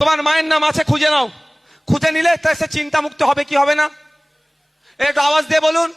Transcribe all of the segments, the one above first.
তোমার মায়ের নাম আছে, খুঁজে নাও। খুঁজে নিলে তা সে চিন্তা মুক্ত হবে, কি হবে না? একটু আওয়াজ দিয়ে বলুন।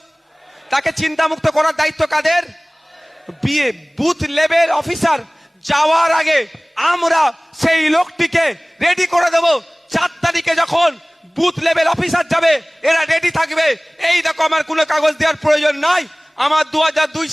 তাকে চিন্তা মুক্ত করার দায়িত্ব কাদের? বিয়ে, বুথ লেভেল অফিসার যাওয়ার আগে আমরা সেই লোকটিকে রেডি করে দেব। চার তারিখে যখন বুথ লেভেল অফিসার যাবে, এরা রেডি থাকবে। এই দেখো, আমার কোনো কাগজ দেওয়ার প্রয়োজন নাই। আমার দু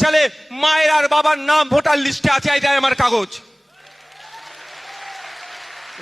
সালে মায়ের আর বাবার নাম ভোটার লিস্টে আছে এটাই আমার কাগজ।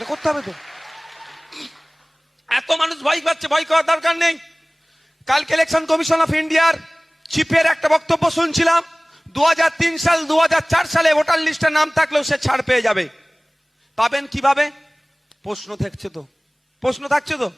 করতে হবে তো। এত মানুষ ভয় পাচ্ছে, ভয় করার দরকার নেই। কালকে ইলেকশন কমিশন অফ ইন্ডিয়ার চিফের একটা বক্তব্য শুনছিলাম। দুহাজার তিন সাল, দুহাজার চার সালে ভোটার লিস্টে নাম থাকলেও সে ছাড় পেয়ে যাবে। পাবেন কীভাবে? প্রশ্ন থাকছে তো। প্রশ্ন থাকছে তো?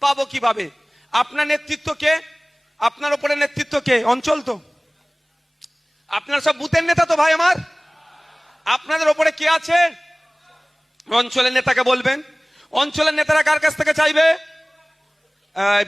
পাবো কীভাবে? আপনার নেতৃত্ব কে? আপনার উপরে নেতৃত্ব কে? অঞ্চল তো। আপনার সব বুথের নেতা তো ভাই আমার। আপনাদের ওপরে কে আছে? অঞ্চলের নেতাকে বলবেন? অঞ্চলের নেতারা কার কাছ থেকে চাইবে?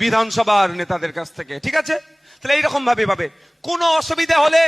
বিধানসভার নেতাদের কাছ থেকে, ঠিক আছে? তাহলে এইরকম ভাবে ভাবে কোনো অসুবিধা হলে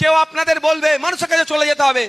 কেউ আপনাদের বলবে, মানুষের কাছে চলে যেতে হবে।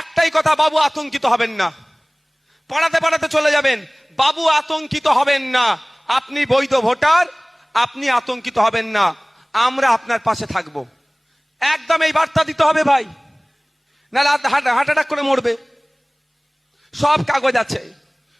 একটাই কথা, বাবু আতঙ্কিত হবেন না। পাড়াতে পাড়াতে চলে যাবেন, বাবু আতঙ্কিত হবেন না। আপনি বৈধ ভোটার, আপনি আতঙ্কিত হবেন না। আমরা আপনার পাশে থাকব। একদম এই বার্তা দিতে হবে ভাই। নাহলে হার্ট অ্যাটাক করে মরবে। সব কাগজ আছে।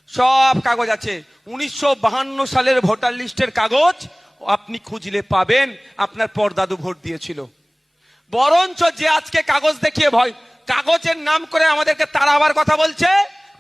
সব কাগজ আছে। উনিশশো সালের ভোটার লিস্টের কাগজ আপনি খুঁজলে পাবেন। আপনার পরদাদু ভোট দিয়েছিল। বরঞ্চ যে আজকে কাগজ দেখিয়ে ভয়, কাগজের নাম করে আমাদেরকে তাড়াবার কথা বলছে,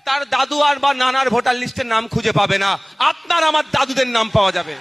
তার দাদু আর বা নানার ভোটার লিস্টের নাম খুঁজে পাবে না। আপনার আমার দাদুদের নাম পাওয়া যাবে।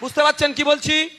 বুঝতে পারছেন কি বলছি?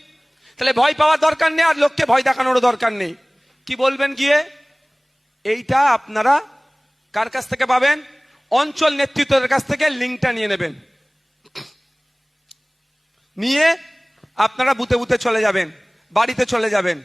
তাহলে ভয় পাওয়ার দরকার নেই আর লোককে ভয় দেখানোরও দরকার নেই। কি বলবেন গিয়ে? এইটা আপনারা কার কাছ থেকে পাবেন? অঞ্চল নেতৃত্বের কাছ থেকে লিঙ্কটা নিয়ে নেবেন। নিয়ে আপনারা বুতে বুতে চলে যাবেন, বাড়িতে চলে যাবেন,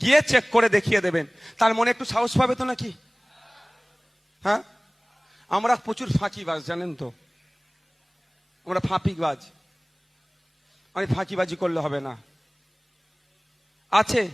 গিয়ে চেক করে দেখিয়ে দেবেন। তার মনে একটু সাহস পাবে তো নাকি? হ্যাঁ? আমরা প্রচুর ফাঁকিবাজ, জানেন তো? আমরা ফাঁপিবাজ। আমি ফাঁকিবাজি করলে হবে না। আছে।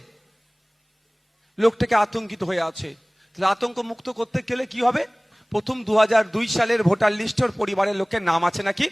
লোকটাকে আতঙ্কিত হয়ে আছে। তাহলে আতঙ্ক মুক্ত করতে গেলে কি হবে? প্রথম দু দুই সালের ভোটার লিস্টের পরিবারের লোকের নাম আছে নাকি?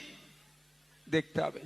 দেখতে হবে।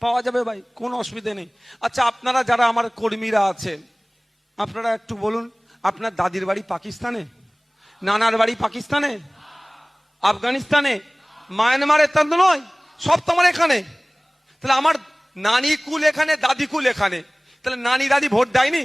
পাওয়া যাবে ভাই, কোনো অসুবিধা নেই। আচ্ছা আপনারা যারা আমার কর্মীরা আছেন, আপনারা একটু বলুন, আপনার দাদির বাড়ি পাকিস্তানে? নানার বাড়ি পাকিস্তানে? আফগানিস্তানে? মায়ানমারের তা তো নয়, সব তো আমার এখানে। তাহলে আমার নানি কুল এখানে, দাদি কুল এখানে। তাহলে নানি দাদি ভোট দেয়নি?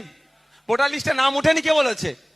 ভোটার লিস্টে নাম ওঠেনি কে বলেছে?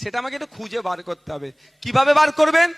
সেটা আমাকে একটু খুঁজে বার করতে হবে। কীভাবে বার করবেন?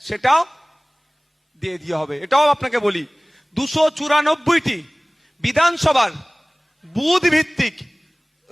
সেটাও দিয়ে দিয়ে হবে। এটাও আপনাকে বলি। দুশো চুরানব্বইটি বিধানসভার বুথ ভিত্তিক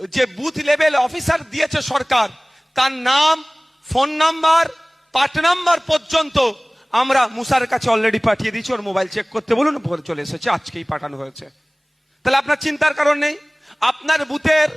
যে বুথ লেভেল অফিসার দিয়েছে সরকার, তার নাম, ফোন নাম্বার, পার্ট নাম্বার পর্যন্ত আমরা মুসার কাছে অলরেডি পাঠিয়ে দিয়েছি, ওর মোবাইল চেক করতে বলুন, ভোর চলে এসেছে, আজকেই পাঠানো হয়েছে। তাহলে আপনার চিন্তার কারণ নেই। আপনার বুথের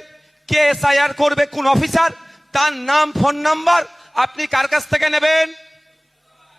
কে এসআইআর করবে, কোন অফিসার? তার নাম, ফোন নাম্বার আপনি কার কাছ থেকে নেবেন?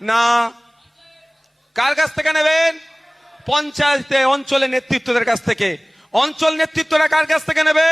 না। কার কাছ থেকে নেবেন? পঞ্চায়েতে অঞ্চলের নেতৃত্বদের কাছ থেকে। অঞ্চল নেতৃত্বরা কার কাছ থেকে নেবে?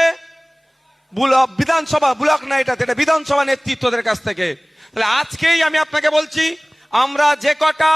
ব্লক, বিধানসভা ব্লক না এটা এটা বিধানসভা নেতৃত্বদের কাছ থেকে। তাহলে আজকেই আমি আপনাকে বলছি, আমরা যে কটা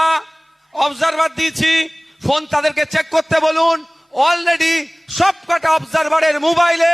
অবজারভার দিয়েছি ফোন তাদেরকে চেক করতে বলুন। অলরেডি সব কটা অবজারভারের মোবাইলে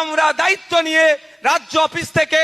আমরা দায়িত্ব নিয়ে রাজ্য অফিস থেকে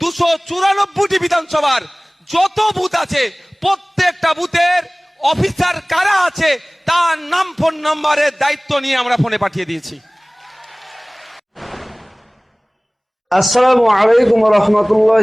দুশো চুরানব্বইটি বিধানসভার যত বুথ আছে, প্রত্যেকটা বুথের অফিসার কারা আছে, তার নাম, ফোন নাম্বারের দায়িত্ব নিয়ে আমরা ফোনে পাঠিয়ে দিয়েছি। আসসালামু আলাইকুম রহমতুল্লাহ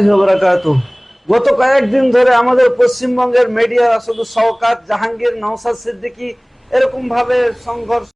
গত কয়েকদিন ধরে আমাদের পশ্চিমবঙ্গের মিডিয়া শুধু শওকাত জাহাঙ্গীর নওসাদ সিদ্দিকী এরকম ভাবে সংঘর্ষ